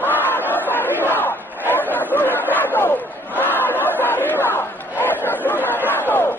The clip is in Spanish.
¡Manos arriba! ¡Esto es un atraco! ¡Manos arriba! ¡Esto es un atraco!